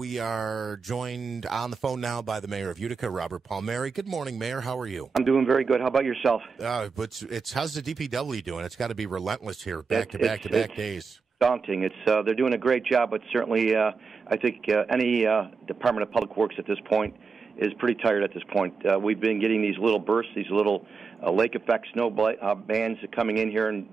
We are joined on the phone now by the mayor of Utica, Robert Palmieri. Good morning, Mayor. How are you? I'm doing very good. How about yourself? Uh, it's, it's how's the DPW doing? It's got to be relentless here, back It's- to back to back days. Daunting. It's uh, they're doing a great job, but certainly uh, I think uh, any uh, Department of Public Works at this point is pretty tired at this point. Uh, we've been getting these little bursts, these little uh, lake effect snow bla- uh, bands coming in here and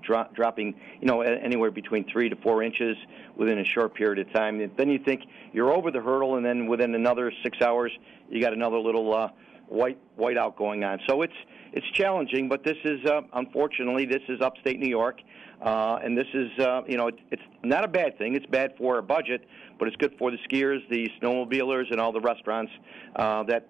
dro- dropping, you know, anywhere between three to four inches within a short period of time. Then you think you're over the hurdle, and then within another six hours, you got another little uh, white whiteout going on. So it's it's challenging, but this is uh, unfortunately this is upstate New York, uh, and this is uh, you know it, it's not a bad thing. It's bad for our budget, but it's good for the skiers, the snowmobilers, and all the restaurants uh, that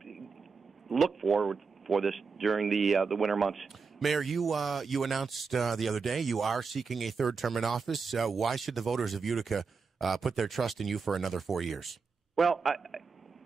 look forward for this during the uh, the winter months. Mayor, you uh, you announced uh, the other day you are seeking a third term in office. Uh, why should the voters of Utica uh, put their trust in you for another four years? Well, I,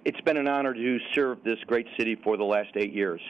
it's been an honor to serve this great city for the last eight years.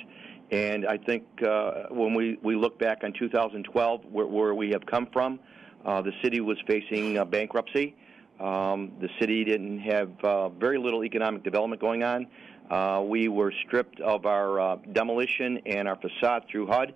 And I think uh, when we, we look back on 2012, where, where we have come from, uh, the city was facing uh, bankruptcy. Um, the city didn't have uh, very little economic development going on. Uh, we were stripped of our uh, demolition and our facade through HUD.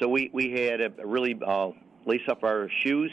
So we, we had to really lace up our shoes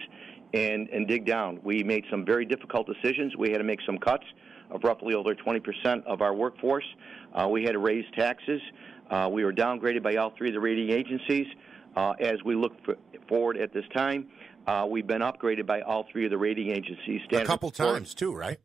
and, and dig down. We made some very difficult decisions. We had to make some cuts of roughly over 20% of our workforce. Uh, we had to raise taxes. Uh, we were downgraded by all three of the rating agencies. Uh, as we look for, forward at this time, uh, we've been upgraded by all three of the rating agencies. a couple times too, right?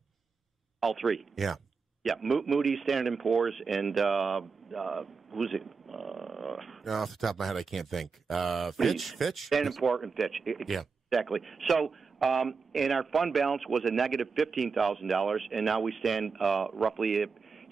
All three. Yeah. Yeah, Mo- Moody's, Standard and Poor's, and uh, uh, who's it? Uh, Off the top of my head, I can't think. Uh, Fitch, Fitch. Standard and Poor's and Fitch. Yeah. Exactly. So, um, and our fund balance was a negative fifteen thousand dollars, and now we stand uh, roughly at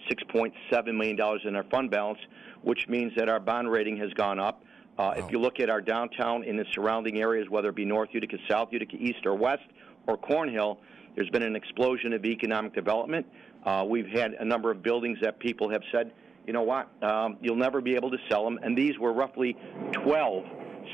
six point seven million dollars in our fund balance, which means that our bond rating has gone up. Uh, If you look at our downtown and the surrounding areas, whether it be North Utica, South Utica, East or West, or Cornhill, there's been an explosion of economic development. Uh, we've had a number of buildings that people have said, you know what, um, you'll never be able to sell them, and these were roughly 12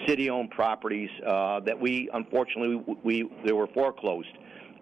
city-owned properties uh, that we, unfortunately, we they were foreclosed.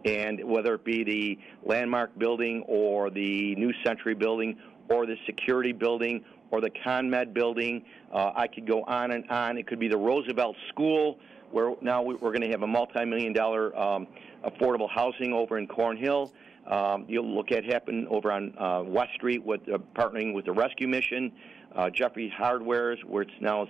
And whether it be the landmark building or the New Century building or the security building or the ConMed building, uh, I could go on and on. It could be the Roosevelt School, where now we- we're going to have a multi-million dollar um, affordable housing over in Cornhill. Um, you'll look at happen over on uh, West Street with uh, partnering with the Rescue Mission, uh, Jeffrey Hardwares, where it's now is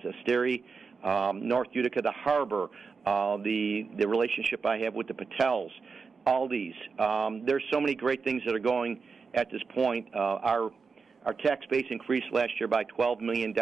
Asteri, um, North Utica, the Harbor, uh, the the relationship I have with the Patels, all these. Um, there's so many great things that are going at this point. Uh, our our tax base increased last year by $12 million.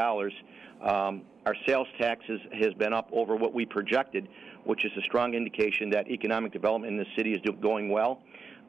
Um, our sales taxes has been up over what we projected, which is a strong indication that economic development in the city is do- going well.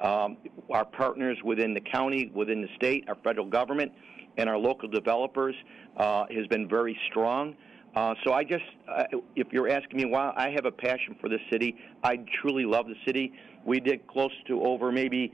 Um, our partners within the county, within the state, our federal government, and our local developers uh, has been very strong. Uh, so I just, uh, if you're asking me why, I have a passion for the city. I truly love the city. We did close to over maybe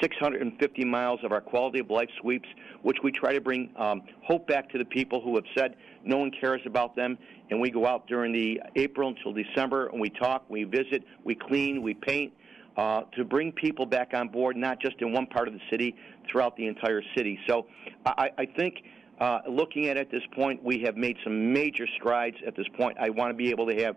650 miles of our quality of life sweeps, which we try to bring um, hope back to the people who have said no one cares about them. And we go out during the April until December and we talk, we visit, we clean, we paint. Uh, to bring people back on board, not just in one part of the city, throughout the entire city. So I, I think uh, looking at at this point, we have made some major strides at this point. I want to be able to have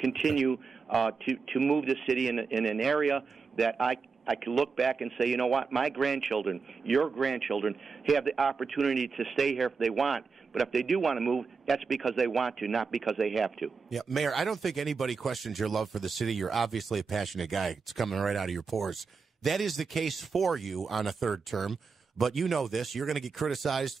continue uh, to to move the city in, in an area that I I can look back and say, you know what, my grandchildren, your grandchildren, have the opportunity to stay here if they want. But if they do want to move, that's because they want to, not because they have to. Yeah, Mayor, I don't think anybody questions your love for the city. You're obviously a passionate guy. It's coming right out of your pores. That is the case for you on a third term, but you know this. You're going to get criticized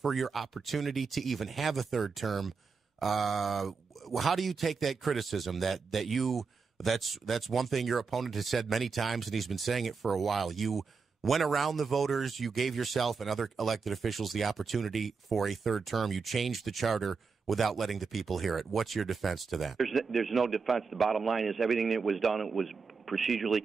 for your opportunity to even have a third term. Uh, how do you take that criticism that that you that's that's one thing your opponent has said many times and he's been saying it for a while. You went around the voters, you gave yourself and other elected officials the opportunity for a third term. You changed the charter without letting the people hear it. What's your defense to that? There's there's no defense. The bottom line is everything that was done was procedurally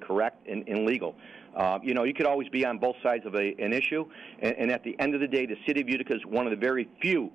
correct and, and legal. Uh, you know, you could always be on both sides of a, an issue, and, and at the end of the day, the city of Utica is one of the very few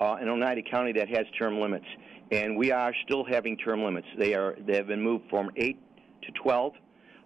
uh, in Oneida County that has term limits, and we are still having term limits. They are they have been moved from eight to twelve.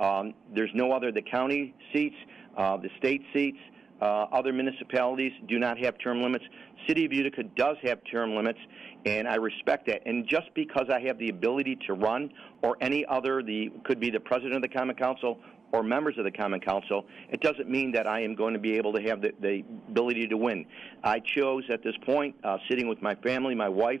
Um, there's no other the county seats. Uh, the state seats, uh, other municipalities do not have term limits. City of Utica does have term limits, and I respect that. And just because I have the ability to run, or any other, the could be the president of the Common Council or members of the Common Council, it doesn't mean that I am going to be able to have the, the ability to win. I chose at this point, uh, sitting with my family, my wife,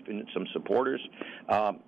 and some supporters. Um,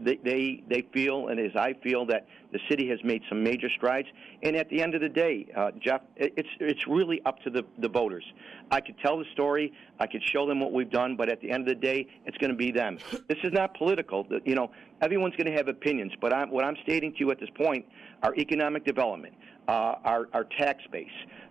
they, they they feel and as I feel that the city has made some major strides. And at the end of the day, uh, Jeff, it's it's really up to the the voters. I could tell the story, I could show them what we've done, but at the end of the day, it's going to be them. This is not political. You know, everyone's going to have opinions, but I'm, what I'm stating to you at this point are economic development, uh, our our tax base.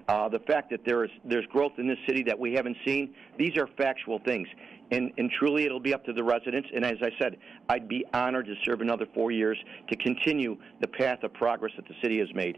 Uh, the fact that there is there's growth in this city that we haven't seen. These are factual things and, and truly it'll be up to the residents. And as I said, I'd be honored to serve another four years to continue the path of progress that the city has made.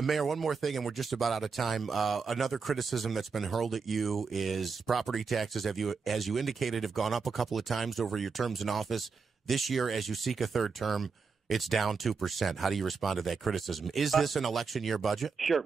Mayor, one more thing, and we're just about out of time. Uh, another criticism that's been hurled at you is property taxes. Have you, as you indicated, have gone up a couple of times over your terms in office. This year, as you seek a third term, it's down 2%. How do you respond to that criticism? Is uh, this an election year budget? Sure.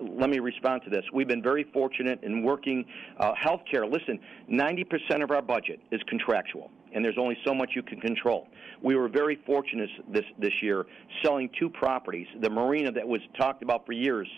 Let me respond to this. We've been very fortunate in working uh, healthcare. Listen, 90% of our budget is contractual, and there's only so much you can control. We were very fortunate this, this year selling two properties. The marina that was talked about for years,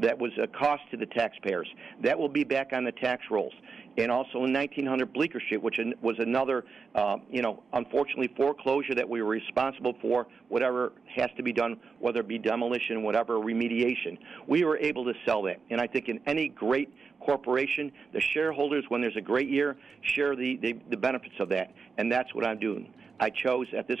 that was a cost to the taxpayers. That will be back on the tax rolls and also in 1900 Bleecker Street, which was another, uh, you know, unfortunately foreclosure that we were responsible for, whatever has to be done, whether it be demolition, whatever remediation. We were able to sell that, and I think in any great corporation, the shareholders, when there's a great year, share the, the, the benefits of that, and that's what I'm doing. I chose at this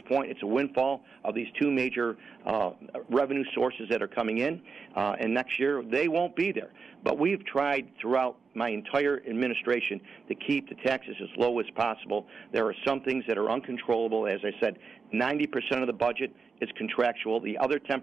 point, it's a windfall of these two major uh, revenue sources that are coming in, uh, and next year they won't be there. But we've tried throughout my entire administration to keep the taxes as low as possible. There are some things that are uncontrollable. As I said, 90% of the budget is contractual. The other 10%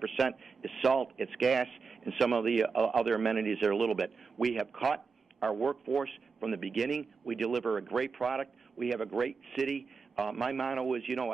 is salt, it's gas, and some of the uh, other amenities are a little bit. We have caught our workforce from the beginning. We deliver a great product. We have a great city. Uh, my motto is, you know,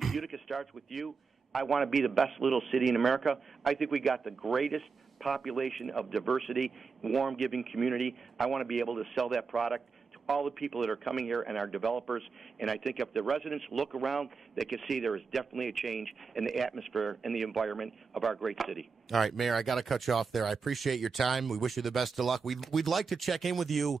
Utica starts with you. I want to be the best little city in America. I think we got the greatest population of diversity, warm, giving community. I want to be able to sell that product all the people that are coming here and our developers. And I think if the residents look around, they can see there is definitely a change in the atmosphere and the environment of our great city. All right, Mayor, I got to cut you off there. I appreciate your time. We wish you the best of luck. We'd, we'd like to check in with you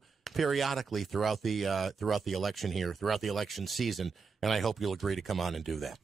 periodically throughout the uh, throughout the election here, throughout the election season, and I hope you'll agree to come on and do that.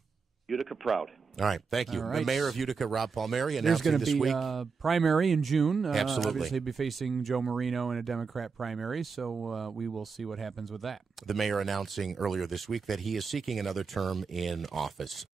Utica proud. All right, thank you. Right. The mayor of Utica, Rob Palmieri, announcing There's going to be a uh, primary in June. Uh, Absolutely. Obviously, be facing Joe Marino in a Democrat primary, so uh, we will see what happens with that. The mayor announcing earlier this week that he is seeking another term in office.